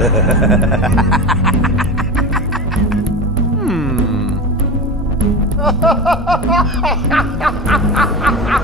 hmm.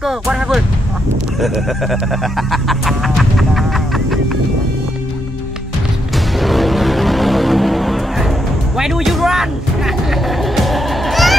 Doctor, what happened? Why do you run? Hey,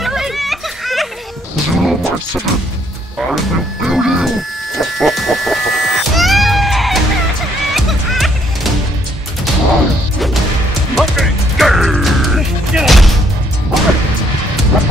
Spider-Man, I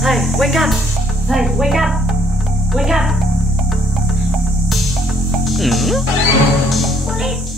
Hey, wake up! Hey, wake up! Wake up! Hmm?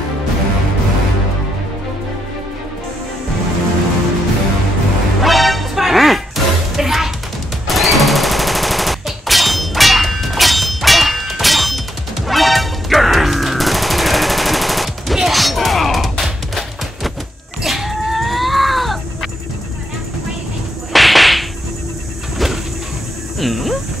嗯。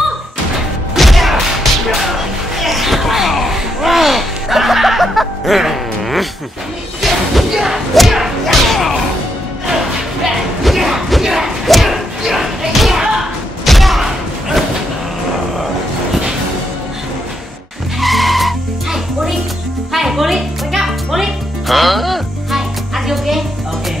Huh? Hi, are you okay? Okay.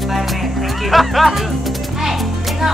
Spider-Man, thank you. Hey, let go.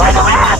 Finally!